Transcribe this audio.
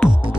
you.